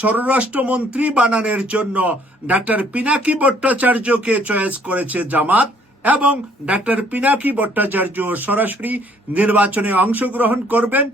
স্বরাষ্ট্রমন্ত্রী বানানোর জন্য ডাক্তার পিনাকি ভট্টাচার্যকে চয়েস করেছে জামাত এবং ডাক্তার পিনাকি ভট্টাচার্য সরাসরি নির্বাচনে অংশগ্রহণ করবেন।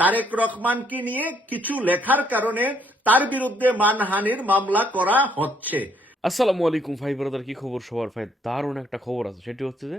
তারেক রহমানকে নিয়ে কিছু লেখার কারণে তার বিরুদ্ধে মানহানির মামলা করা হচ্ছে। আসসালামু আলাইকুম ভাই ব্রাদার, কি খবর সবার? ভাই, দারুণ একটা খবর আছে। সেটি হচ্ছে যে,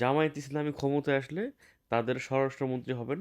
জামায়াত ইসলামী ক্ষমতায় আসলে তাদের স্বরাষ্ট্রমন্ত্রী হবেন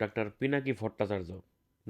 ডাক্তার পিনাকি ভট্টাচার্য।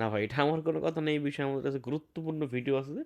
না ভাই, এটা আমার কোনো কথা নেই, এই বিষয়ে আমাদের কাছে গুরুত্বপূর্ণ ভিডিও আছে যে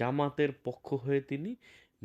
জামাতের পক্ষ হয়ে তিনি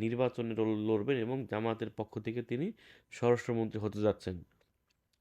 নির্বাচনে লড়বেন এবং জামাতের পক্ষ থেকে তিনি স্বরাষ্ট্রমন্ত্রী হতে যাচ্ছেন।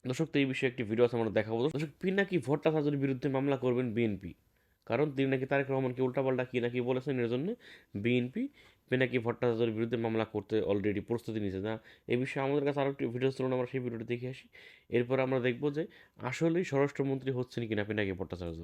দর্শক, তো এই বিষয়ে একটি ভিডিও আছে, আমরা দেখাবো। দর্শক পিনাকি ভট্টাচার্যের বিরুদ্ধে মামলা করবেন বিএনপি কারণ তিনি নাকি তারেক রহমানকে উল্টাপাল্টা কি নাকি বলেছেন, এর জন্য বিএনপি পিনাকি ভট্টাচার্যের বিরুদ্ধে মামলা করতে অলরেডি প্রস্তুতি নিয়েছে। না এই বিষয়ে আমাদের কাছে আরও একটি ভিডিও ছিল আমরা সেই ভিডিওটি দেখে আসি। এরপর আমরা দেখব যে আসলেই স্বরাষ্ট্রমন্ত্রী হচ্ছেন কিনা পিনাকি ভট্টাচার্য।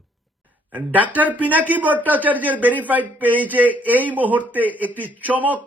ডাক্তার পিনাকি ভট্টাচার্যের ভেরিফাইড পেজে এই মুহূর্তে একটি চমক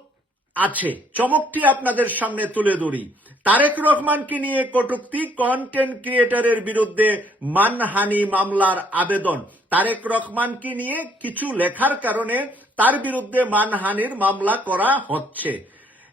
আছে। চমকটি আপনাদের সামনে তুলে ধরি। তারেক রহমানকে নিয়ে কটুক্তি কন্টেন্ট ক্রিয়েটারের বিরুদ্ধে মানহানি মামলার আবেদন। তারেক রহমানকে নিয়ে কিছু লেখার কারণে তার বিরুদ্ধে মানহানির মামলা করা হচ্ছে।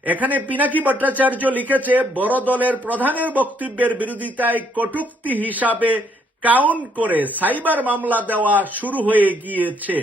এখানে পিনাকি ভট্টাচার্য লিখেছে, বড় দলের প্রধানের বক্তব্যের বিরোধিতায় কটুক্তি হিসাবে কাউন্ট করে সাইবার মামলা দেওয়া শুরু হয়ে গিয়েছে।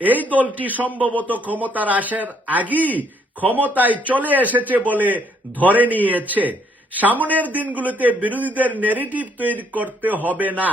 এই দলটি সম্ভবত ক্ষমতার আসার আগেই ক্ষমতায় চলে এসেছে বলে ধরে নিয়েছে। সামনের দিনগুলোতে বিরোধীদের নেগেটিভ তৈরি করতে হবে না।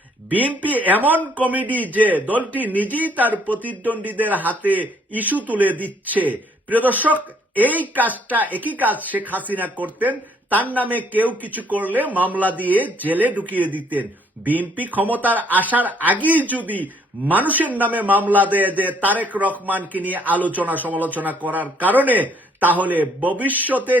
বিএনপি এমন কমেডি যে দলটি নিজেই তার প্রতিদ্বন্দ্বীদের হাতে ইস্যু তুলে দিচ্ছে। প্রিয় দর্শক, এই কাজটা একই কাজ শেখ হাসিনা করতেন তার নামে কেউ কিছু করলে মামলা দিয়ে জেলে ঢুকিয়ে দিতেন। বিএনপি ক্ষমতার আসার আগেই যদি মানুষের নামে মামলা দেয় যে তারেক রহমানকে নিয়ে আলোচনা সমালোচনা করার কারণে, তাহলে ভবিষ্যতে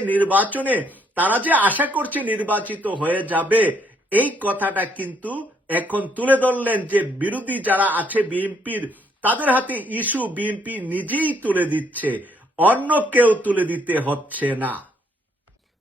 নির্বাচনে তারা যে আশা করছে নির্বাচিত হয়ে যাবে, এই কথাটা কিন্তু এখন তুলে ধরলেন যে বিরোধী যারা আছে বিএনপির, তাদের হাতে ইস্যু বিএনপি নিজেই তুলে দিচ্ছে। অন্য কেউ তুলে দিতে হচ্ছে না।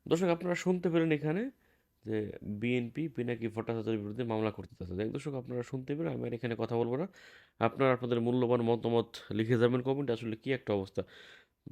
দর্শক, আপনারা শুনতে পেলেন এখানে যে বিএনপি পিনাকি, ভট্টাচার্যের বিরুদ্ধে মামলা করতে চাচ্ছে দেখ দর্শক, আপনারা শুনতে পেলেন আমি আর এখানে কথা বলব না। আপনারা আপনাদের মূল্যবান মতামত লিখে যাবেন কমেন্টে, আসলে কী একটা অবস্থা।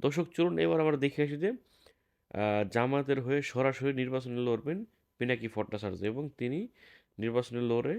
দর্শক, চলুন এবার আমরা দেখে আসি যে জামাতের হয়ে সরাসরি নির্বাচনে লড়বেন পিনাকি ভট্টাচার্য এবং তিনি নির্বাচনে লড়ে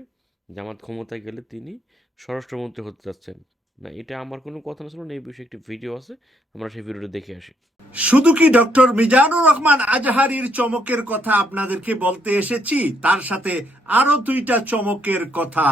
জামাত ক্ষমতায় গেলে তিনি স্বরাষ্ট্রমন্ত্রী হতে যাচ্ছেন। না, এটা আমার কোনো কথা না ছিল না এই বিষয়ে একটি ভিডিও আছে, আমরা সেই ভিডিওটা দেখে আসি। শুধু কি ডক্টর মিজানুর রহমান আজহারির চমকের কথা আপনাদেরকে বলতে এসেছি? তার সাথে আরও দুইটা চমকের কথা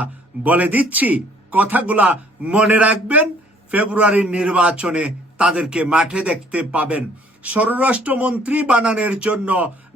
বলে দিচ্ছি। কথাগুলা মনে রাখবেন, ফেব্রুয়ারির নির্বাচনে তাদেরকে মাঠে দেখতে পাবেন। স্বরাষ্ট্রমন্ত্রী বানানোর জন্য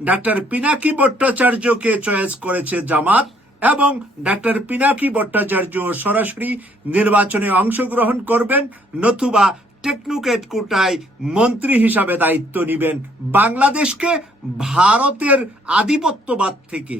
ডাক্তার পিনাকি ভট্টাচার্যকে চয়েস করেছে জামাত। এবং ডাক্তার পিনাকি ভট্টাচার্য সরাসরি নির্বাচনে অংশগ্রহণ করবেন নতুবা টেকনোক্রেট কোটায় মন্ত্রী হিসাবে দায়িত্ব নেবেন বাংলাদেশকে ভারতের আধিপত্যবাদ থেকে।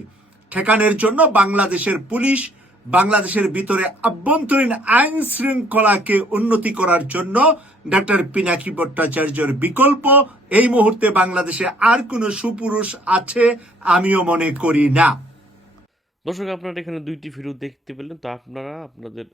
ঠেকানোর জন্য বাংলাদেশের পুলিশ, বাংলাদেশের ভিতরে আভ্যন্তরীণ আইন শৃঙ্খলাকে উন্নতি করার জন্য ডাক্তার পিনাকি ভট্টাচার্যের বিকল্প। এই মুহূর্তে বাংলাদেশে আর কোনো সুপুরুষ আছে, আমিও মনে করি না। দর্শক, আপনারা এখানে দুইটি ভিডিও দেখতে পেলেন, তো আপনারা আপনাদের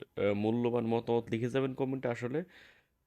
মূল্যবান মতামত লিখে যাবেন কমেন্টে আসলে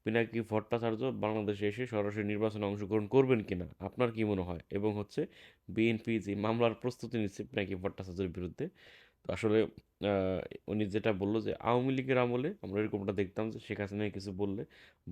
পিনাকি ভট্টাচার্য বাংলাদেশে এসে সরাসরি নির্বাচনে অংশগ্রহণ করবেন কিনা, আপনার কি মনে হয়? এবং হচ্ছে বিএনপি যে মামলার প্রস্তুতি নিচ্ছে পিনাকি ভট্টাচার্যের বিরুদ্ধে, তো আসলে উনি যেটা বলল যে আওয়ামী লীগের আমলে আমরা এরকমটা দেখতাম যে শেখ হাসিনা কিছু বললে,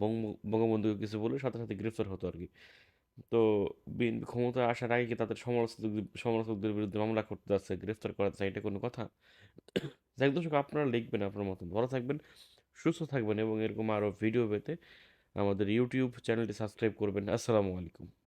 বঙ্গ- বঙ্গবন্ধুকে কিছু বললে সাথে সাথে গ্রেফতার হতো আর কি। তো বিএনপি ক্ষমতায় আসার আগে কি তাদের সমালোচক সমালোচকদের বিরুদ্ধে মামলা করতে যাচ্ছে, গ্রেফতার করা যাচ্ছে, এটা কোনো কথা? যাই দর্শক, আপনারা লিখবেন আপনার মতন ভালো থাকবেন, সুস্থ থাকবেন এবং এরকম আরও ভিডিও পেতে আমাদের ইউটিউব চ্যানেলটি সাবস্ক্রাইব করবেন। আসসালামু আলাইকুম।